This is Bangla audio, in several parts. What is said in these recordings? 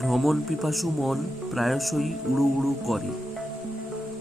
ভ্রমণ পিপাসু মন প্রায়শই উড়ু উড়ু করে।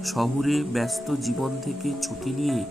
শহরে ব্যস্ত জীবন থেকে ছুটি নিয়ে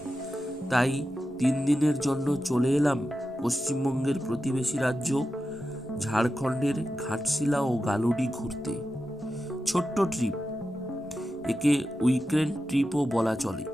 তাই তিন দিনের জন্য চলে এলাম পশ্চিমবঙ্গের প্রতিবেশী রাজ্য ঝাড়খণ্ডের ঘাটশিলা ও গালুডি ঘুরতে। ছোট্ট ট্রিপ, একে উইকেন্ড ট্রিপও বলা চলে।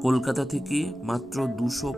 কলকাতা থেকে মাত্র দুশো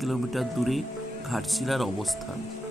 কিলোমিটার দূরে ঘাটশিলার অবস্থান।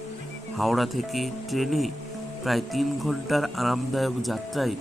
হাওড়া থেকে ট্রেনে প্রায় তিন ঘণ্টার আরামদায়ক যাত্রায়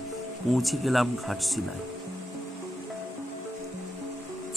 পৌঁছে গেলাম ঘাটশিলায়।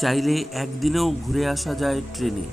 চাইলে একদিনেও ঘুরে আসা যায় ট্রেনে।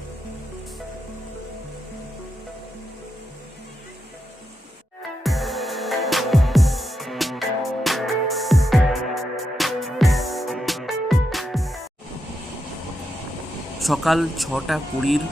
সকাল ছটা কুড়ির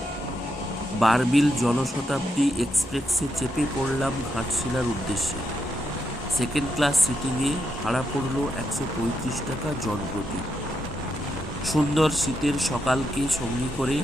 বারবিল জনশতাব্দী এক্সপ্রেসে চেপে পড়লাম ঘাটশিলার উদ্দেশ্যে। সেকেন্ড ক্লাস সিটিংয়ে ভাড়া পড়ল একশো পঁয়ত্রিশ টাকা জনপ্রতি। সুন্দর শীতের সকালকে সঙ্গী করে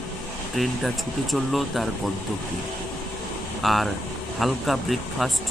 ট্রেনটা ছুটে চলল তার গন্তব্যে। আর হালকা ব্রেকফাস্ট,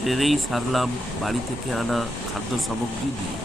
ট্রেনেই সারলাম বাড়ি থেকে আনা খাদ্য সামগ্রী দিয়ে।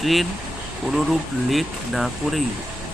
ট্রেন কোনোরূপ লেট না করেই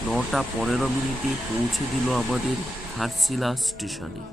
নটা পনেরো মিনিটে পৌঁছে দিল আমাদের ঘাটশিলা স্টেশনে।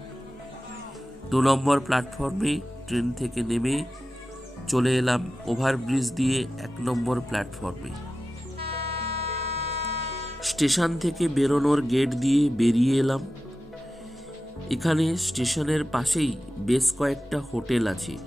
দু নম্বর প্ল্যাটফর্মে ট্রেন থেকে নেমে চলে এলাম ওভারব্রিজ দিয়ে এক নম্বর প্ল্যাটফর্মে। স্টেশন থেকে বেরোনোর গেট দিয়ে বেরিয়ে এলাম। এখানে স্টেশনের পাশেই বেশ কয়েকটা হোটেল আছে।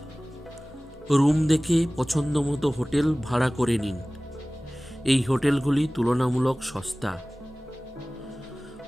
রুম দেখে পছন্দ মতো হোটেল ভাড়া করে নিন। এই হোটেলগুলি তুলনামূলক সস্তা।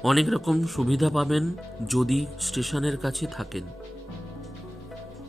অনেক রকম সুবিধা পাবেন যদি স্টেশনের কাছে থাকেন।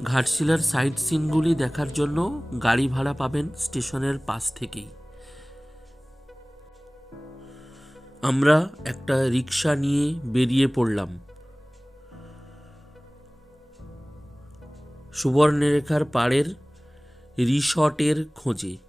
ঘাটশিলার সাইট সিনগুলি দেখার জন্য গাড়ি ভাড়া পাবেন স্টেশনের পাশ থেকেই। আমরা একটা রিক্সা নিয়ে বেরিয়ে পড়লাম। সুবর্ণরেখার পাড়ের রিসর্টের খোঁজে।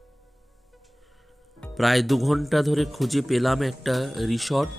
প্রায় দু ঘণ্টা ধরে খুঁজে পেলাম একটা রিসর্ট।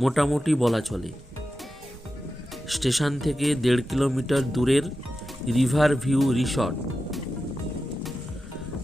মোটামুটি বলা চলে। স্টেশন থেকে দেড় কিলোমিটার দূরের রিভার ভিউ রিসর্ট।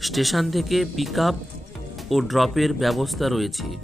স্টেশন থেকে পিক আপ ও ড্রপের ব্যবস্থা রয়েছে।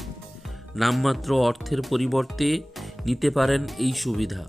নামমাত্র অর্থের পরিবর্তে নিতে পারেন এই সুবিধা।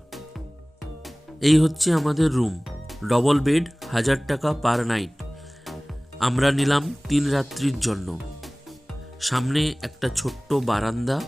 এই হচ্ছে আমাদের রুম। ডবল বেড, হাজার টাকা পার নাইট। আমরা নিলাম তিন রাত্রির জন্য। সামনে একটা ছোট্ট বারান্দা।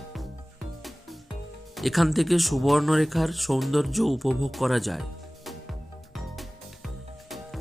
এখান থেকে সুবর্ণরেখার সৌন্দর্য উপভোগ করা যায়।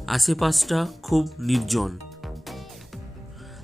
আশেপাশটা খুব নির্জন।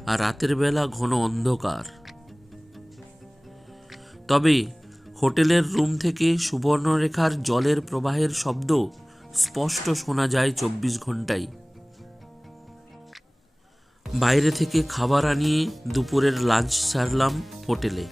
আর রাতের বেলা ঘন অন্ধকার। তবে হোটেলের রুম থেকে সুবর্ণরেখার জলের প্রবাহের শব্দ স্পষ্ট শোনা যায় চব্বিশ ঘন্টায়। বাইরে থেকে খাবার আনিয়ে দুপুরের লাঞ্চ সারলাম হোটেলে।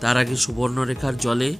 তার আগে সুবর্ণরেখার জলে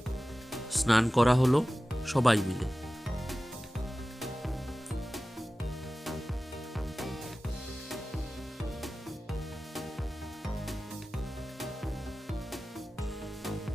স্নান করা হলো সবাই মিলে।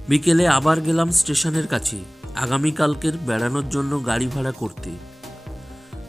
বিকেলে আবার গেলাম স্টেশনের কাছে। আগামীকালকের বেড়ানোর জন্য গাড়ি ভাড়া করতে।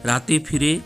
রাতে ফিরে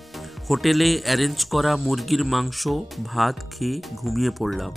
হোটেলে অ্যারেঞ্জ করা মুরগির মাংস, ভাত খেয়ে ঘুমিয়ে পড়লাম।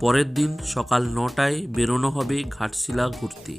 পরের দিন সকাল নটায় বেরোনো হবে ঘাটশিলা ঘুরতে।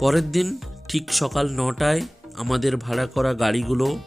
পরের দিন ঠিক সকাল নটায় আমাদের ভাড়া করা গাড়িগুলো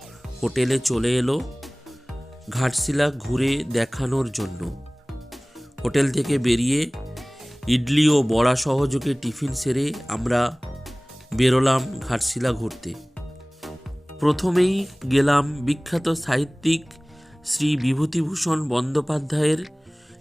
হোটেলে চলে এলো ঘাটশিলা ঘুরে দেখানোর জন্য। হোটেল থেকে বেরিয়ে ইডলি ও বড়া সহযোগে টিফিন সেরে আমরা বেরোলাম ঘাটশিলা ঘুরতে। প্রথমেই গেলাম বিখ্যাত সাহিত্যিক শ্রী বিভূতিভূষণ বন্দ্যোপাধ্যায়ের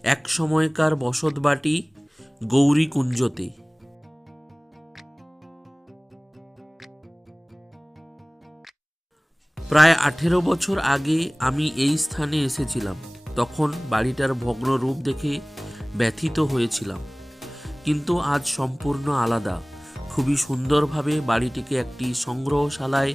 এক সময়কার বসতবাটি গৌরীকুঞ্জতে। প্রায় আঠেরো বছর আগে আমি এই স্থানে এসেছিলাম। তখন বাড়িটার ভগ্ন রূপ দেখে ব্যথিত হয়েছিলাম। কিন্তু আজ সম্পূর্ণ আলাদা। খুবই সুন্দরভাবে বাড়িটিকে একটি সংগ্রহশালায়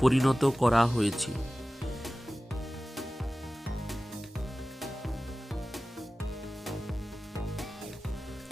পরিণত করা হয়েছে।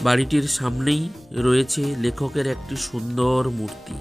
বাড়িটির সামনেই রয়েছে লেখকের একটি সুন্দর মূর্তি।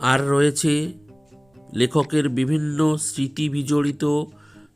আর রয়েছে লেখকের বিভিন্ন স্মৃতি বিজড়িত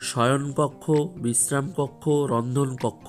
শয়নকক্ষ, বিশ্রামকক্ষ, রন্ধনকক্ষ।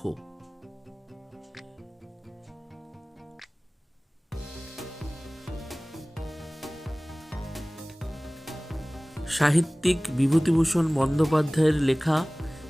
সাহিত্যিক বিভূতিভূষণ বন্দ্যোপাধ্যায়ের লেখা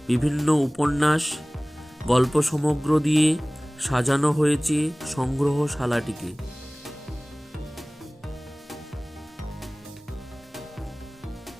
বিভিন্ন উপন্যাস, গল্প সমগ্র দিয়ে সাজানো হয়েছে সংগ্রহশালাটিকে।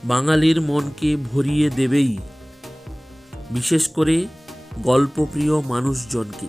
বাঙালির মনকে ভরিয়ে দেবেই, বিশেষ করে গল্পপ্রিয় মানুষজনকে।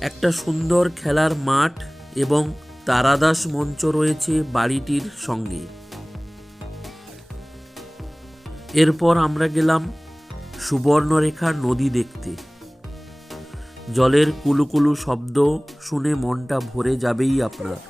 একটা সুন্দর খেলার মাঠ এবং তারাদাস মঞ্চ রয়েছে বাড়িটির সঙ্গে। এরপর আমরা গেলাম সুবর্ণরেখা নদী দেখতে। জলের কুলুকুলু শব্দ শুনে মনটা ভরে যাবেই আপনার।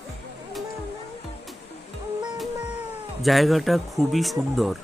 জায়গাটা খুবই সুন্দর।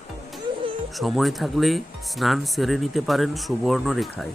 সময় থাকলে স্নান সেরে নিতে পারেন সুবর্ণরেখায়।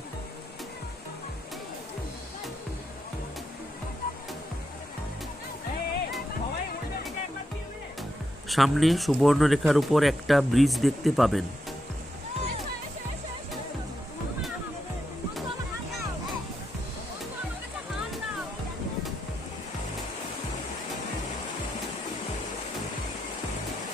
সামনে সুবর্ণরেখার উপর একটা ব্রিজ দেখতে পাবেন।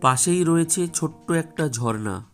পাশেই রয়েছে ছোট্ট একটা ঝর্ণা।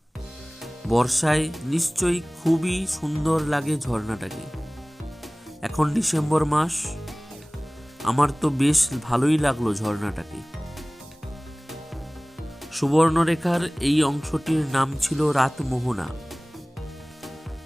বর্ষায় নিশ্চয়ই খুবই সুন্দর লাগে ঝর্ণাটাকে। এখন ডিসেম্বর মাস, আমার তো বেশ ভালোই লাগল ঝর্ণাটাকে। সুবর্ণরেখার এই অংশটির নাম ছিল রাতমোহনা।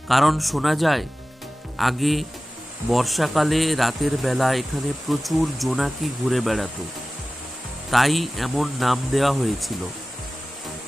কারণ শোনা যায়, আগে বর্ষাকালে রাতের বেলা এখানে প্রচুর জোনাকি ঘুরে বেড়াতো। তাই এমন নাম দেওয়া হয়েছিল।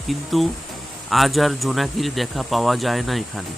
কিন্তু আজ আর জোনাকির দেখা পাওয়া যায় না এখানে।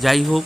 যাই হোক,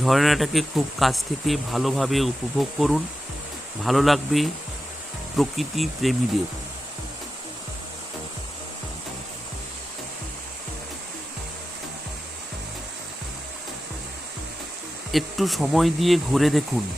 ঝর্ণাটাকে খুব কাছ থেকে ভালোভাবে উপভোগ করুন। ভালো লাগবে প্রকৃতি প্রেমীদের। একটু সময় দিয়ে ঘুরে দেখুন।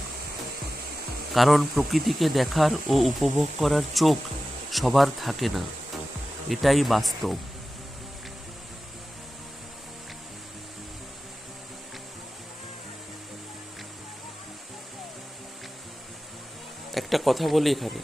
কারণ প্রকৃতিকে দেখার ও উপভোগ করার চোখ সবার থাকে না। এটাই বাস্তব। একটা কথা বলি এখানে।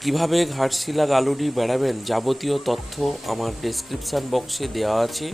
কীভাবে ঘাটশিলা গালুডি বেড়াবেন যাবতীয় তথ্য আমার ডেসক্রিপশান বক্সে দেওয়া আছে।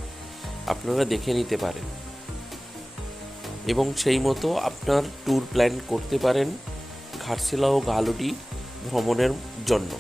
আপনারা দেখে নিতে পারেন। এবং সেই মতো আপনার ট্যুর প্ল্যান করতে পারেন ঘাটশিলা ও গালুডি ভ্রমণের জন্য।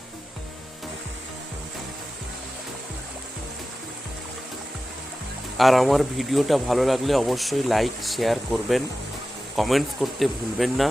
আর আমার ভিডিওটা ভালো লাগলে অবশ্যই লাইক শেয়ার করবেন কমেন্টস করতে ভুলবেন না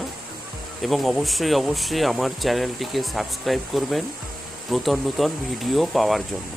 এবং অবশ্যই অবশ্যই আমার চ্যানেলটিকে সাবস্ক্রাইব করবেন নতুন নতুন ভিডিও পাওয়ার জন্য।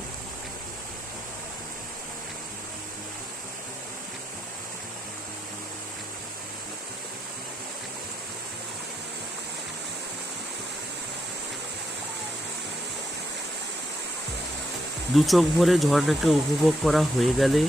দু চোখ ভরে ঝর্ণাকে উপভোগ করা হয়ে গেলে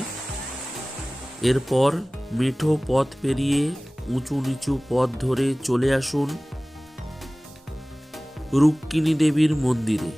এরপর মেঠো পথ পেরিয়ে উঁচু নিচু পথ ধরে চলে আসুন রুক্মিণী দেবীর মন্দিরে।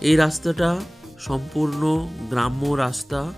এই রাস্তাটা সম্পূর্ণ গ্রাম্য রাস্তা।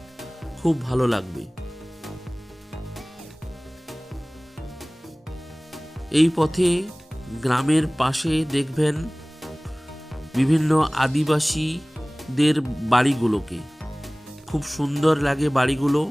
খুব ভালো লাগবে। এই পথে গ্রামের পাশে দেখবেন বিভিন্ন আদিবাসীদের বাড়িগুলোকে। খুব সুন্দর লাগে বাড়িগুলো।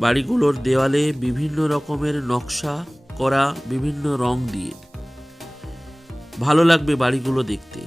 বাড়িগুলোর দেওয়ালে বিভিন্ন রকমের নকশা করা, বিভিন্ন রং দিয়ে। ভালো লাগবে বাড়িগুলো দেখতে।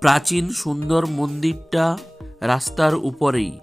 প্রাচীন সুন্দর মন্দিরটা রাস্তার উপরেই।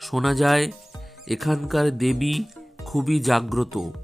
শোনা যায়, এখানকার দেবী খুবই জাগ্রত।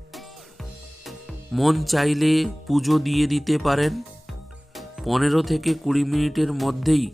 মন চাইলে পুজো দিয়ে দিতে পারেন। পনেরো থেকে কুড়ি মিনিটের মধ্যেই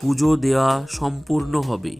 পুজো দেওয়া সম্পূর্ণ হবে।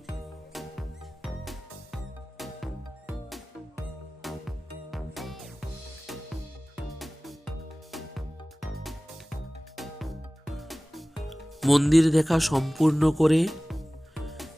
মন্দির দেখা সম্পূর্ণ করে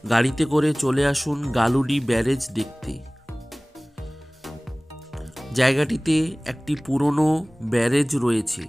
গাড়িতে করে চলে আসুন গালুডি ব্যারেজ দেখতে। জায়গাটিতে একটি পুরনো ব্যারেজ রয়েছে।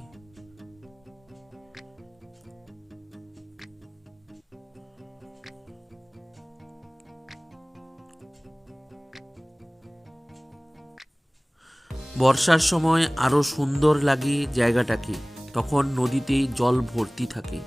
বর্ষার সময় আরও সুন্দর লাগে জায়গাটাকে। তখন নদীতে জল ভর্তি থাকে।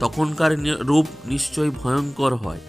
তখনকার রূপ নিশ্চয় ভয়ঙ্কর হয়।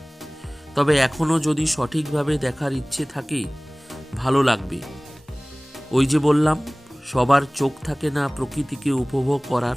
তবে এখনও যদি সঠিকভাবে দেখার ইচ্ছে থাকে, ভালো লাগবে। ওই যে বললাম, সবার চোখ থাকে না প্রকৃতিকে উপভোগ করার।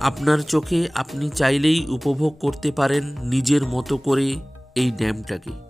আপনার চোখে আপনি চাইলেই উপভোগ করতে পারেন নিজের মতো করে এই ড্যামটাকে।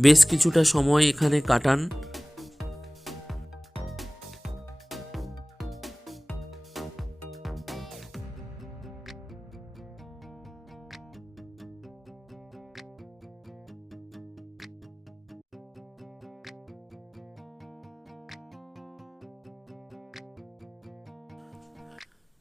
বেশ কিছুটা সময় এখানে কাটান।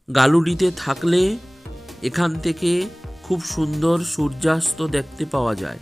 গালুডিতে থাকলে এখান থেকে খুব সুন্দর সূর্যাস্ত দেখতে পাওয়া যায়।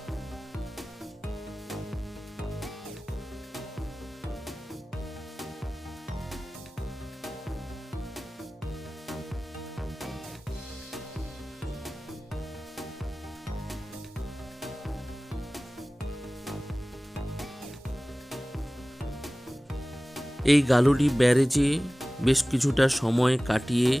এই গালুডি ব্যারেজে বেশ কিছুটা সময় কাটিয়ে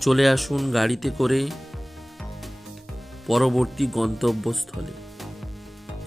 চলে আসুন গাড়িতে করে পরবর্তী গন্তব্যস্থলে।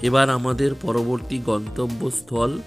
এবার আমাদের পরবর্তী গন্তব্যস্থল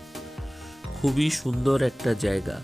খুবই সুন্দর একটা জায়গা।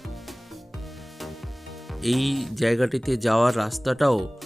এই জায়গাটিতে যাওয়ার রাস্তাটাও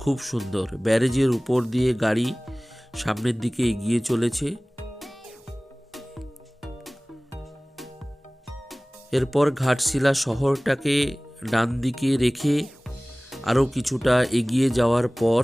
খুব সুন্দর। ব্যারেজের উপর দিয়ে গাড়ি সামনের দিকে এগিয়ে চলেছে। এরপর ঘাটশিলা শহরটাকে ডান দিকে রেখে আরও কিছুটা এগিয়ে যাওয়ার পর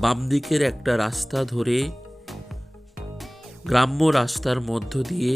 বাম দিকের একটা রাস্তা ধরে গ্রাম্য রাস্তার মধ্য দিয়ে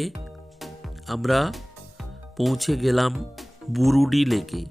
আমরা পৌঁছে গেলাম বুরুডি লেকে।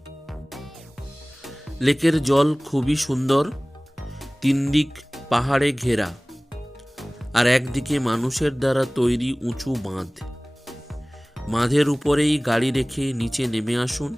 লেকের জল খুবই সুন্দর তিন দিক পাহাড়ে ঘেরা, আর একদিকে মানুষের দ্বারা তৈরি উঁচু বাঁধ। মাঝের উপরেই গাড়ি রেখে নিচে নেমে আসুন।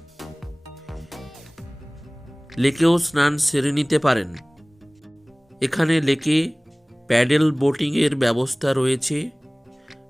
লেকেও স্নান সেরে নিতে পারেন। এখানে লেকে প্যাডেল বোটিংয়ের ব্যবস্থা রয়েছে।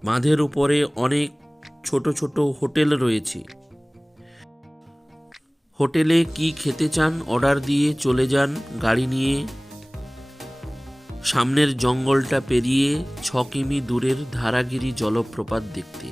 মাঝের উপরে অনেক ছোট ছোট হোটেল রয়েছে। হোটেলে কি খেতে চান অর্ডার দিয়ে চলে যান গাড়ি নিয়ে। সামনের জঙ্গলটা পেরিয়ে ছ কিমি দূরের ধারাগিরি জলপ্রপাত দেখতে।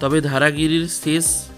তবে ধারাগিরির শেষ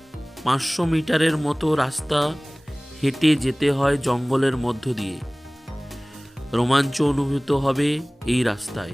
পাঁচশো মিটারের মতো রাস্তা হেঁটে যেতে হয় জঙ্গলের মধ্য দিয়ে। রোমাঞ্চ অনুভূত হবে এই রাস্তায়।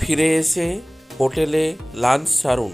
ফিরে এসে হোটেলে লাঞ্চ সারুন।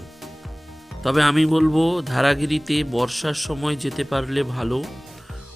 তবে আমি বলব ধারাগিরিতে বর্ষার সময় যেতে পারলে ভালো।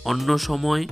অন্য সময়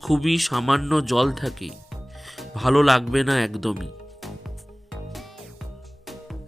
খুবই সামান্য জল থাকে। ভালো লাগবে না একদমই।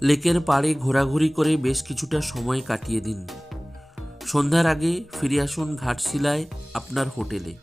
লেকের পাড়ে ঘোরাঘুরি করে বেশ কিছুটা সময় কাটিয়ে দিন। সন্ধ্যার আগে ফিরে আসুন ঘাটশিলায় আপনার হোটেলে।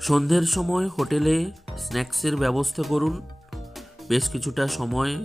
সন্ধ্যের সময় হোটেলে স্ন্যাক্সের ব্যবস্থা করুন। বেশ কিছুটা সময়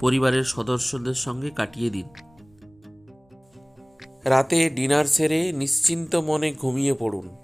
পরিবারের সদস্যদের সঙ্গে কাটিয়ে দিন। রাতে ডিনার সেরে নিশ্চিন্ত মনে ঘুমিয়ে পড়ুন।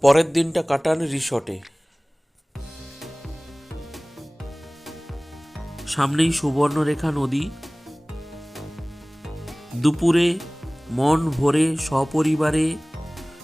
পরের দিনটা কাটান রিসর্টে। সামনেই সুবর্ণরেখা নদী। দুপুরে মন ভরে সপরিবারে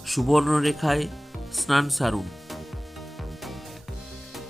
সুবর্ণরেখায় স্নান সারুন।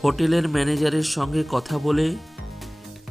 হোটেলের ম্যানেজারের সঙ্গে কথা বলে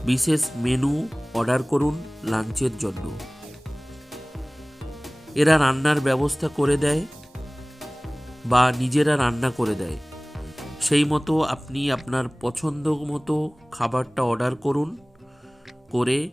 বিশেষ মেনু অর্ডার করুন লাঞ্চের জন্য। এরা রান্নার ব্যবস্থা করে দেয়। বা নিজেরা রান্না করে দেয়। সেই মতো আপনি আপনার পছন্দ মতো খাবারটা অর্ডার করুন, করে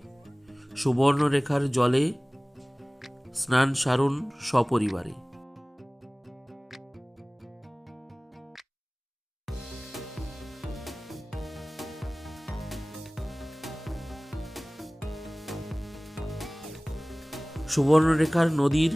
সুবর্ণরেখার জলে স্নান সারুন সপরিবারে। সুবর্ণরেখার নদীর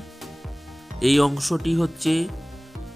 এই অংশটি হচ্ছে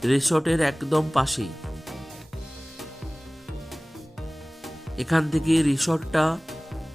রিসর্টের একদম পাশেই। এখান থেকে রিসর্টটা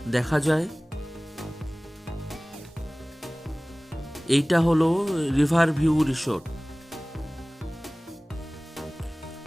দেখা যায়। এইটা হলো রিভার ভিউ রিসোর্ট।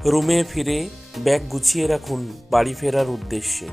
রুমে ফিরে ব্যাগ গুছিয়ে রাখুন বাড়ি ফেরার উদ্দেশ্যে।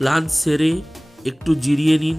লাঞ্চ সেরে একটু জিরিয়ে নিন।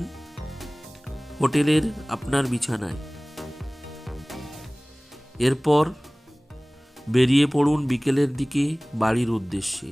হোটেলের আপনার বিছানায়। এরপর বেরিয়ে পড়ুন বিকেলের দিকে বাড়ির উদ্দেশ্যে।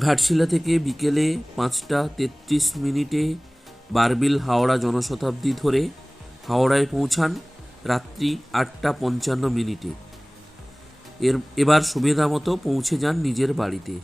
ঘাটশিলা থেকে বিকেলে পাঁচটা তেত্রিশ মিনিটে বারবিল হাওড়া জনশতাব্দী ধরে হাওড়ায় পৌঁছান রাত্রি আটটা পঞ্চান্ন মিনিটে। এর, এবার সুবিধা মতো পৌঁছে যান নিজের বাড়িতে।